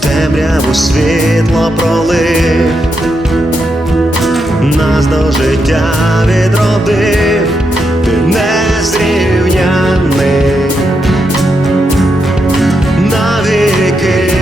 темряву світло пролив, нас до життя відродив, ти незрівняний навіки.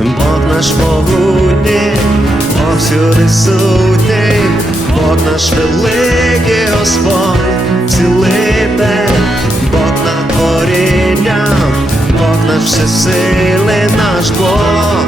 Бог наш могутній, Бог всюди сутній, Бог наш великий Господь, цілитель, творінням, Бог наш всесильний наш Бог,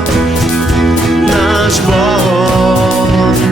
наш Бог.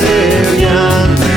Незрівняний навіки.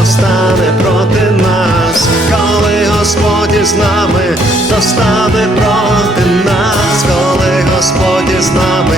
То стане проти нас, коли Господь із нами, то стане проти нас, коли Господь із нами,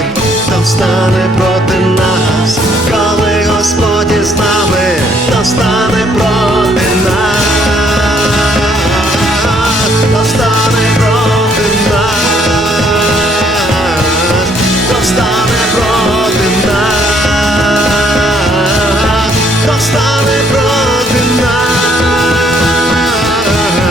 то стане проти нас, коли Господь із нами, то стане проти нас, то стане проти нас, то стане проти нас, то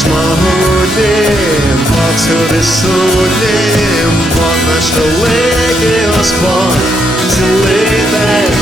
наш могутній, Бог всюди сутній, Бог наш великий Господь, цілитель,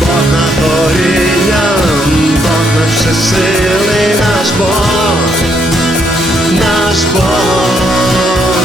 Бог над творінням, Бог наш всесильний наш Бог, наш Бог,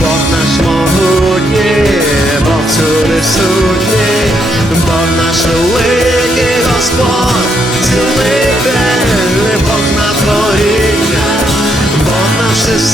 Бог наш могутній, Бог всюди сутній, Бог наш великий Господь,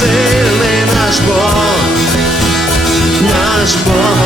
наш всесильний наш Бог, наш Бог.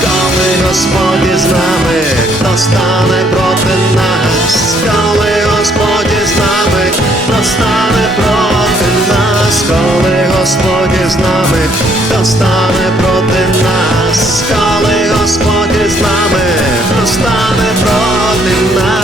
Коли Господь із нами, хто стане проти нас, коли Господь із нами, хто стане проти нас, коли Господь із нами, хто стане проти нас, коли Господь із нами, хто стане проти нас,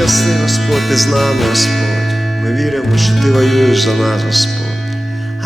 часи, Господь, ти з нами, Господь. Ми віримо, що ти воюєш за нас, Господь.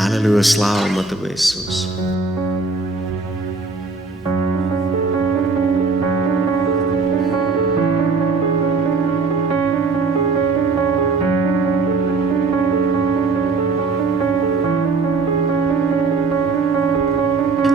Аллилуйя, слава тебе, Ісус.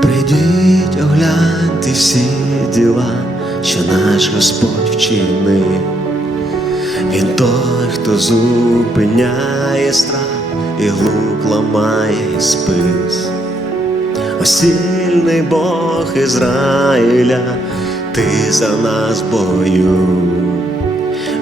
Прийдіть, огляньте всі діла що наш Господь вчинив. Він той, хто зупиняє страх і лук ламає спис. Осільний Бог Ізраїля, ти за нас бою,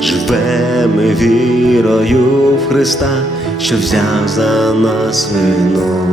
живемо вірою в Христа, що взяв за нас вину.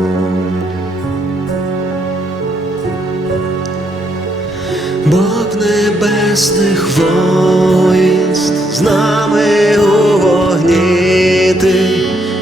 Бог небесних воїнств з нами у вогні ти,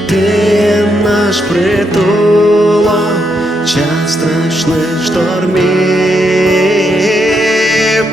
ти наш притулок, час страшних штормів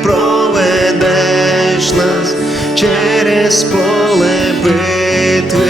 проведеш нас через поле битви,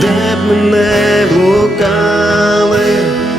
де б не блукали,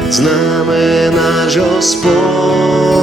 з нами наш Господь.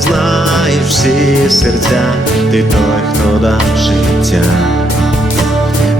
Знаєш всі серця, ти той, хто дав життя.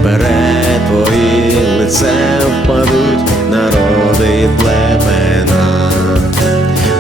Перед твоїм лицем впадуть народи і племена.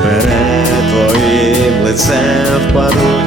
Перед твоїм лицем впадуть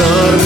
штормів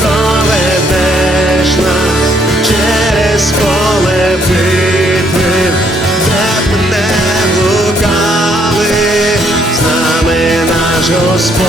проведеш нас через поле битви, де б не блукали, з нами наш Господь,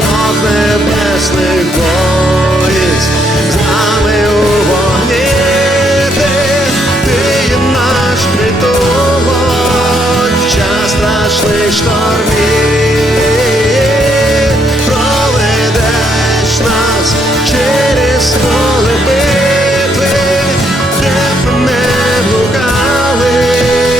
Бог небесних воїнств, з нами у вогні ти, наш притулок, час страшних штормів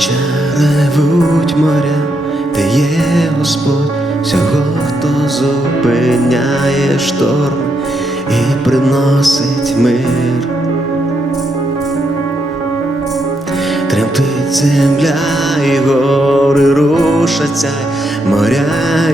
Хоча ревуть моря, ти є Господь, всього, хто зупиняє шторм і приносить мир. Тремтить земля і гори рушаться, моря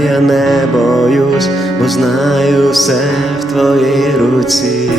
я не боюсь, бо знаю все в твоїй руці.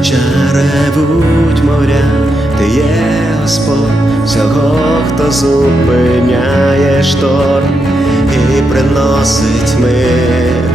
Хоча ревуть моря, ти є Господь, всього, хто зупиняє шторм і приносить мир.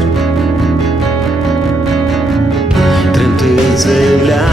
Тремтить земля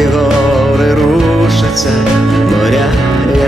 і гори рушаться, моря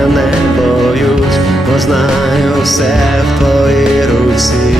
я не боюсь, бо знаю все в твоїй руці.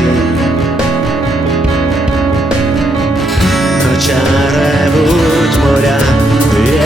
Хоча моря, є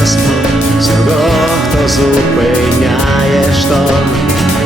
Господь, всього, хто зупиняє шторм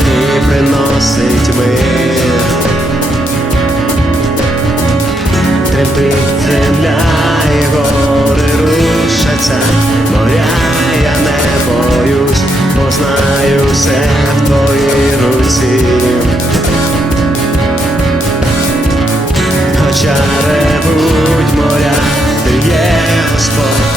і приносить мир. Тремтить земля і гори рушаться,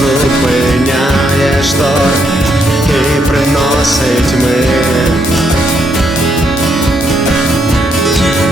зупиняє шторм і приносить мир.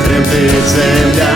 Тремтить земля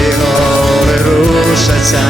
і гори рушаться,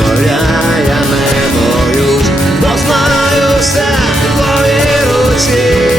моря я не боюсь, бо знаю все в твоїй руці,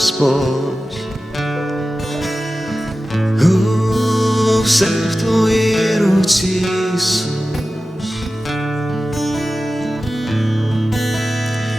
Господь, У, все в твоїй руці, Ісус,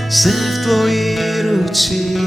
все в твоїй руці,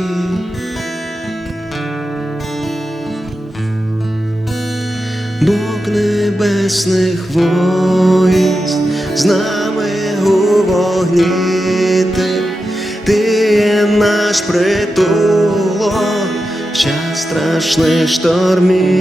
Бог небесних воїнств з нами у вогні. Ти, ти є наш притул в час страшних штормів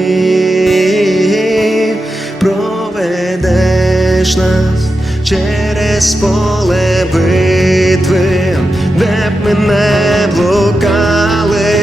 проведеш нас через поле битви, де б ми не блукали,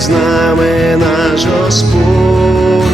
з нами наш Господь.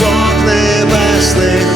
Бог небесних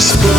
Господь.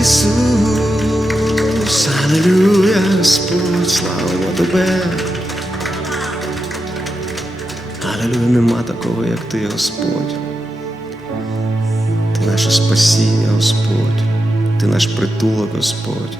Ісус, Аллилуйя. Ти наше спасіння, Господь. Ти наш притулок, Господь.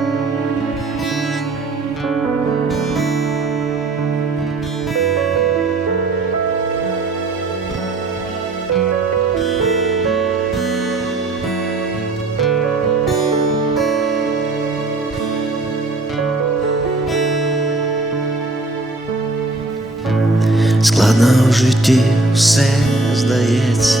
В житті все здається.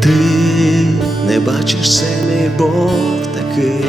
Ти не бачиш це мій Бог такий.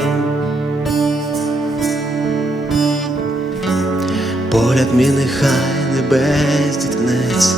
Погляд мій нехай небес діткнеться.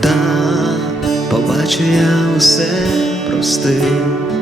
Та побачу я усе простим.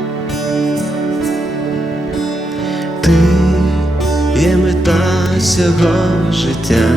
Мета цього життя,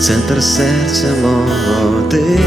центр серця мого ти,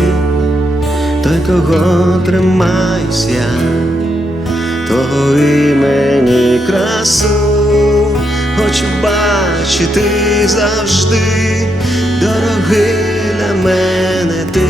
той, кого тримаюсь я, твого імені красу, хочу бачити завжди, дорогий для мене ти,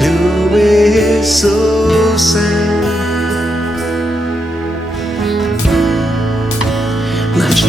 любий Ісусе.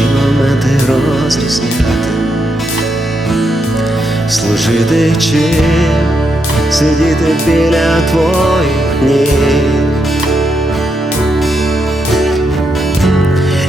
Моменти розрізняти, служити чи сидіти біля твоїх ніг.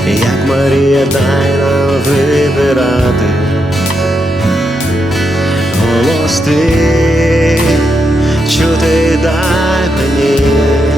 Як Марія дай нам вибирати голос твій, чути дай мені.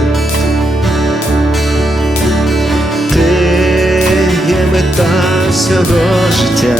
Мета всього життя,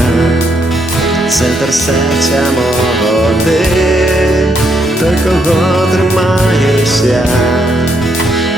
центр серця мого ти, той, кого тримаюся,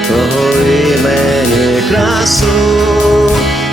твого імені красу,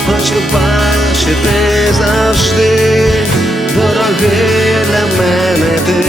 хочу бачити завжди, дорогий для мене ти,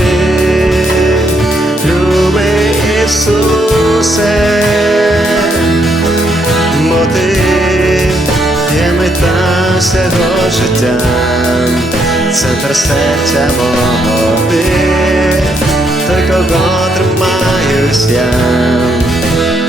любий Ісусе, ти мета всього життя, центр серця мого ти, той, кого тримаюсь я,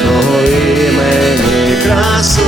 твого імені красу,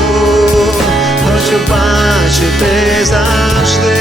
хочу бачити завжди,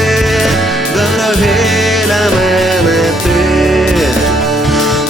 дорогий для мене ти,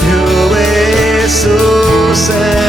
любий Ісусе,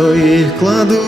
твоїх кладу,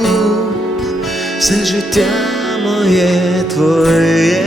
все життя моє твоє,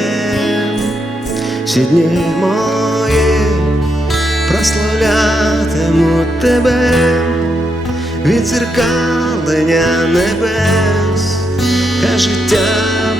всі дні мої прославлятиму тебе, від відзеркалення небес, а життя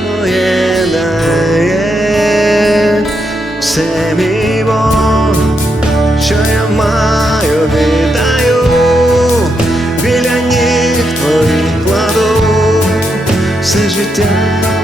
моє дає все мій.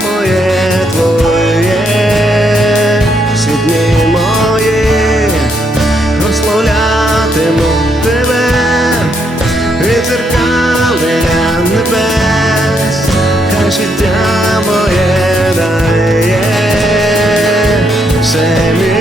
моє твоє, всі дні мої, прославлятиму тебе, від зеркаля небес, хай життя моє дає все.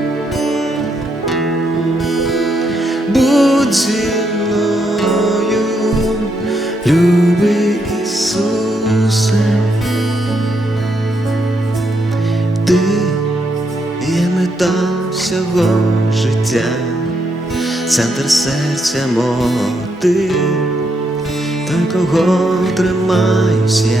Торкаюсь я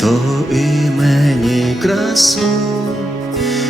того імені красу,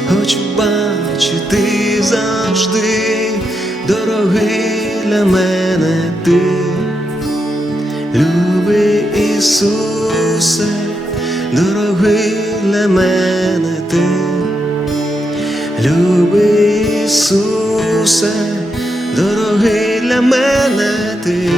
хоч бачити завжди, дорогий для мене. Ти, люби Ісусе, дорогий для мене. Ти, люби Ісусе, дорогий для мене. Ти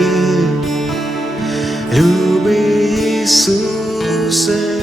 люби Ісусе.